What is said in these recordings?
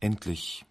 Endlich,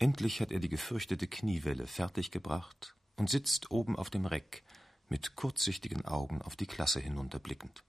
endlich hat er die gefürchtete Kniewelle fertiggebracht und sitzt oben auf dem Reck, mit kurzsichtigen Augen auf die Klasse hinunterblickend.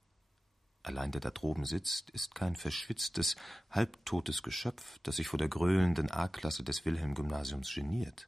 Allein der da droben sitzt, ist kein verschwitztes, halbtotes Geschöpf, das sich vor der gröhlenden A-Klasse des Wilhelm-Gymnasiums geniert.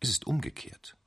Es ist umgekehrt.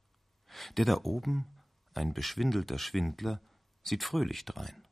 Der da oben, ein beschwindelter Schwindler, sieht fröhlich drein.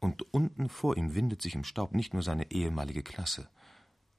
Und unten vor ihm windet sich im Staub nicht nur seine ehemalige Klasse.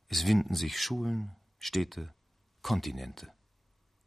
Es winden sich Schulen, Städte, Kontinente.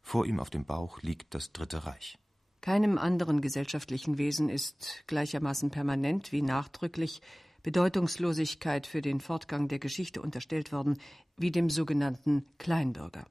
Vor ihm auf dem Bauch liegt das Dritte Reich. Keinem anderen gesellschaftlichen Wesen ist gleichermaßen permanent wie nachdrücklich Bedeutungslosigkeit für den Fortgang der Geschichte unterstellt worden wie dem sogenannten Kleinbürger,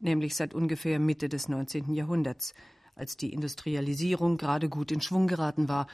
nämlich seit ungefähr Mitte des 19. Jahrhunderts, als die Industrialisierung gerade gut in Schwung geraten war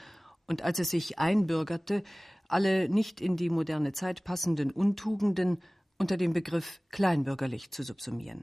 und als es sich einbürgerte, alle nicht in die moderne Zeit passenden Untugenden unter dem Begriff kleinbürgerlich zu subsumieren.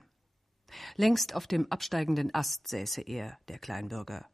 Längst auf dem absteigenden Ast säße er, der Kleinbürger.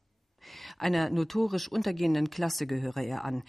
Einer notorisch untergehenden Klasse gehöre er an.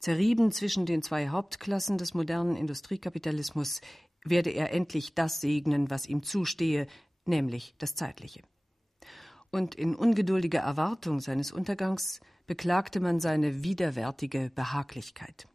Zerrieben zwischen den zwei Hauptklassen des modernen Industriekapitalismus werde er endlich das segnen, was ihm zustehe, nämlich das Zeitliche. Und in ungeduldiger Erwartung seines Untergangs beklagte man seine widerwärtige Behaglichkeit.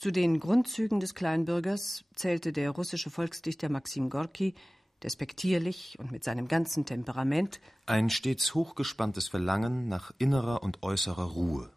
Zu den Grundzügen des Kleinbürgers zählte der russische Volksdichter Maxim Gorki despektierlich und mit seinem ganzen Temperament, ein stets hochgespanntes Verlangen nach innerer und äußerer Ruhe,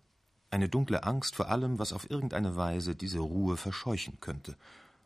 eine dunkle Angst vor allem, was auf irgendeine Weise diese Ruhe verscheuchen könnte,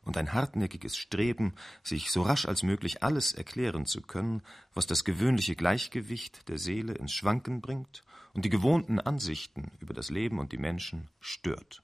und ein hartnäckiges Streben, sich so rasch als möglich alles erklären zu können, was das gewöhnliche Gleichgewicht der Seele ins Schwanken bringt und die gewohnten Ansichten über das Leben und die Menschen stört.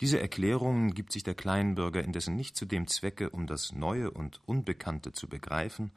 Diese Erklärungen gibt sich der Kleinbürger indessen nicht zu dem Zwecke, um das Neue und Unbekannte zu begreifen,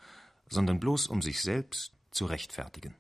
sondern bloß um sich selbst zu rechtfertigen.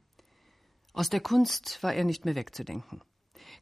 Aus der Kunst war er nicht mehr wegzudenken.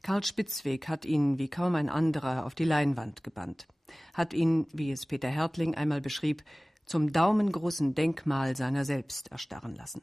Karl Spitzweg hat ihn wie kaum ein anderer auf die Leinwand gebannt, hat ihn, wie es Peter Hertling einmal beschrieb, zum daumengroßen Denkmal seiner selbst erstarren lassen.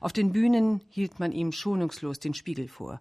Auf den Bühnen hielt man ihm schonungslos den Spiegel vor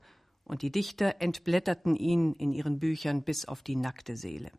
und die Dichter entblätterten ihn in ihren Büchern bis auf die nackte Seele.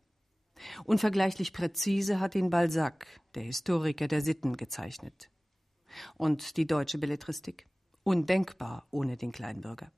Unvergleichlich präzise hat ihn Balzac, der Historiker der Sitten, gezeichnet. Und die deutsche Belletristik? Undenkbar ohne den Kleinbürger.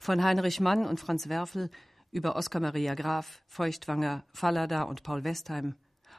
Von Heinrich Mann und Franz Werfel über Oskar Maria Graf, Feuchtwanger, Fallada und Paul Westheim,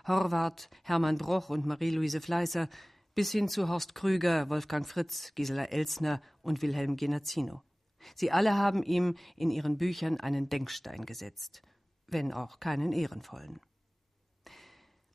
Horvath, Hermann Broch und Marie-Louise Fleißer bis hin zu Horst Krüger, Wolfgang Fritz, Gisela Elsner und Wilhelm Genazzino. Sie alle haben ihm in ihren Büchern einen Denkstein gesetzt, wenn auch keinen ehrenvollen.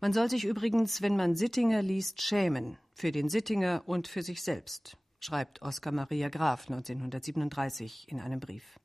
Man soll sich übrigens, wenn man Sittinger liest, schämen, für den Sittinger und für sich selbst, schreibt Oskar Maria Graf 1937 in einem Brief.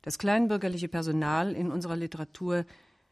Das kleinbürgerliche Personal in unserer Literatur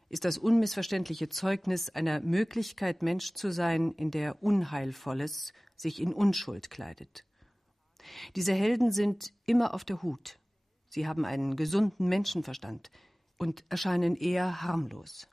ist das unmissverständliche Zeugnis einer Möglichkeit, Mensch zu sein, in der Unheilvolles sich in Unschuld kleidet diese Helden sind immer auf der Hut. Sie haben einen gesunden Menschenverstand und erscheinen eher harmlos.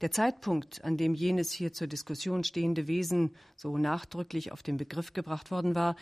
Der Zeitpunkt, an dem jenes hier zur Diskussion stehende Wesen so nachdrücklich auf den Begriff gebracht worden war,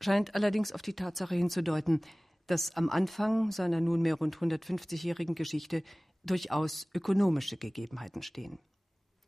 scheint allerdings auf die Tatsache hinzudeuten, dass am Anfang seiner nunmehr rund 150-jährigen Geschichte durchaus ökonomische Gegebenheiten stehen.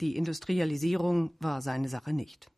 Die Industrialisierung war seine Sache nicht.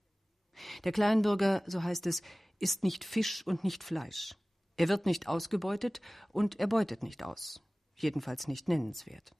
Der Kleinbürger, so heißt es, ist nicht Fisch und nicht Fleisch. Er wird nicht ausgebeutet und er beutet nicht aus. Jedenfalls nicht nennenswert.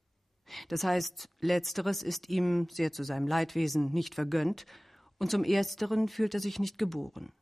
Das heißt, letzteres ist ihm, sehr zu seinem Leidwesen, nicht vergönnt, und zum ersteren fühlt er sich nicht geboren.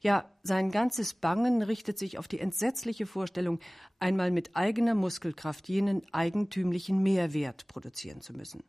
Ja, sein ganzes Bangen richtet sich auf die entsetzliche Vorstellung, einmal mit eigener Muskelkraft jenen eigentümlichen Mehrwert produzieren zu müssen.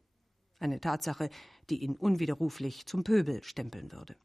Eine Tatsache, die ihn unwiderruflich zum Pöbel stempeln würde.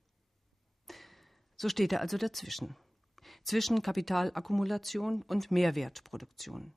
So steht er also dazwischen. Zwischen Kapitalakkumulation und Mehrwertproduktion.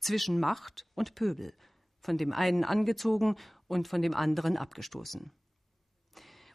Zwischen Macht und Pöbel. Von dem einen angezogen und von dem anderen abgestoßen.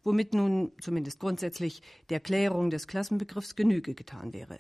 Womit nun, zumindest grundsätzlich, der Klärung des Klassenbegriffs Genüge getan wäre.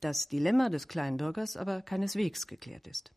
Das Dilemma des Kleinbürgers aber keineswegs geklärt ist.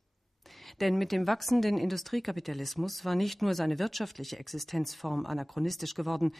Denn mit dem wachsenden Industriekapitalismus war nicht nur seine wirtschaftliche Existenzform anachronistisch geworden,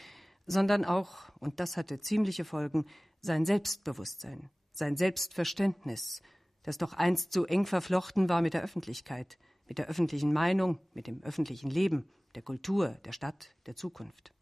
sondern auch, und das hatte ziemliche Folgen, sein Selbstbewusstsein, sein Selbstverständnis, das doch einst so eng verflochten war mit der Öffentlichkeit, mit der öffentlichen Meinung, mit dem öffentlichen Leben, der Kultur, der Stadt, der Zukunft.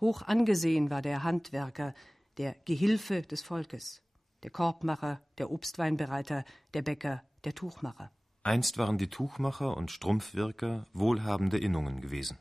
Hoch angesehen war der Handwerker, der Gehilfe des Volkes, der Korbmacher, der Obstweinbereiter, der Bäcker, der Tuchmacher. Einst waren die Tuchmacher und Strumpfwirker wohlhabende Innungen gewesen.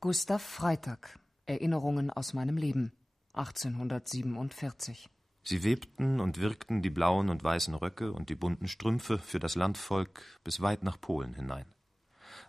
Gustav Freitag Erinnerungen aus meinem Leben 1847 Sie webten und wirkten die blauen und weißen Röcke und die bunten Strümpfe für das Landvolk bis weit nach Polen hinein.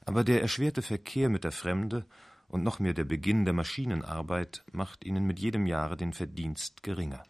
Aber der erschwerte Verkehr mit der Fremde und noch mehr der Beginn der Maschinenarbeit macht ihnen mit jedem Jahre den Verdienst geringer.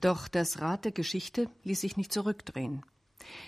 Doch das Rad der Geschichte ließ sich nicht zurückdrehen.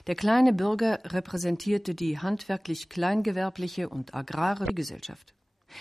Der kleine Bürger repräsentierte die handwerklich kleingewerbliche und agrare Gesellschaft.